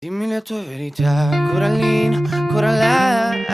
Dimmi le tue verità, Corallina, Coraline,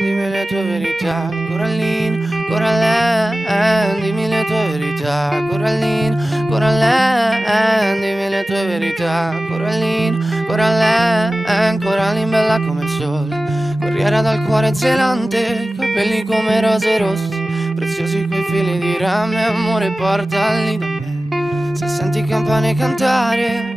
dimmi le tue verità, Corallina, Coraline, dimmi le tue verità, Corallina, Coraline, dimmi le tue verità, Corallina, Coraline, Coraline bella come il sole, corriera dal cuore zelante, capelli come rose rosse, preziosi quei fili di rame, amore portali da me. Se senti campane cantare,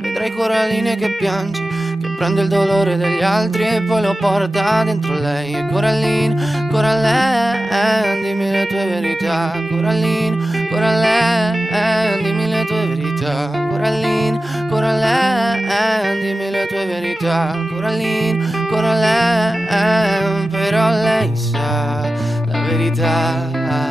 vedrai Coralline che piange Prende il dolore degli altri e poi lo porta dentro lei. E Coraline, Coraline, dimmi le tue verità. Coraline, Coraline, dimmi le tue verità. Coraline, Coraline, dimmi le tue verità. Coraline, Coraline, però lei sa la verità.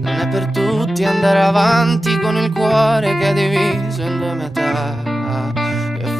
Non è per tutti andare avanti con il cuore che è diviso in due metà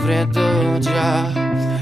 freddo già.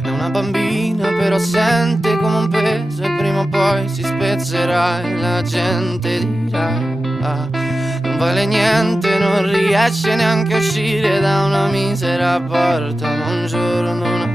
È una bambina però sente come un peso E prima o poi si spezzerà e la gente dirà Non vale niente, non riesce neanche a uscire da una misera porta un giorno una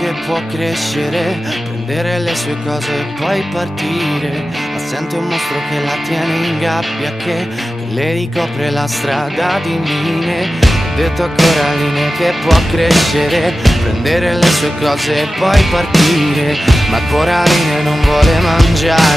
che può crescere Prendere le sue cose e poi partire. Ma sente un mostro che la tiene in gabbia Che, che le ricopre la strada di mine. Detto a Coraline che può crescere Prendere le sue cose e poi partire. Ma Coraline non vuole mangiare,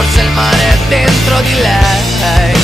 forse il mare è dentro di lei.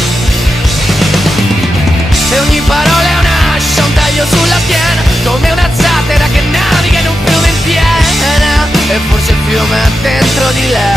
E ogni parola è un'ascia, un taglio sulla schiena Come una zattera che naviga in un fiume in piena. E forse il fiume è dentro di lei,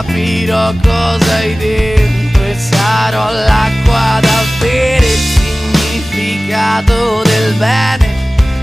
Capirò cosa hai dentro E sarò l'acqua da bere Il significato del bene.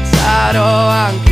Sarò anche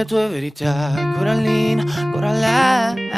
le tue verità, Corallina, Coraline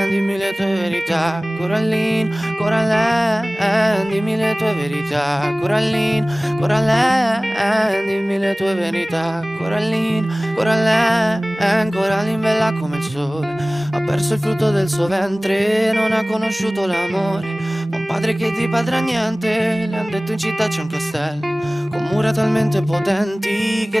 Dimmi le tue verità, Corallina, Coraline Dimmi le tue verità, Corallina, Coraline Dimmi le tue verità, Corallina, Coraline Coraline bella come il sole. Ha perso il frutto del suo ventre Non ha conosciuto l'amore padre che ti padrà niente Le han detto in città c'è un castello con mura talmente potenti che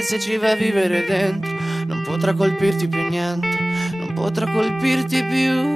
se ci vai a vivere dentro non potrà colpirti più niente, non potrà colpirti più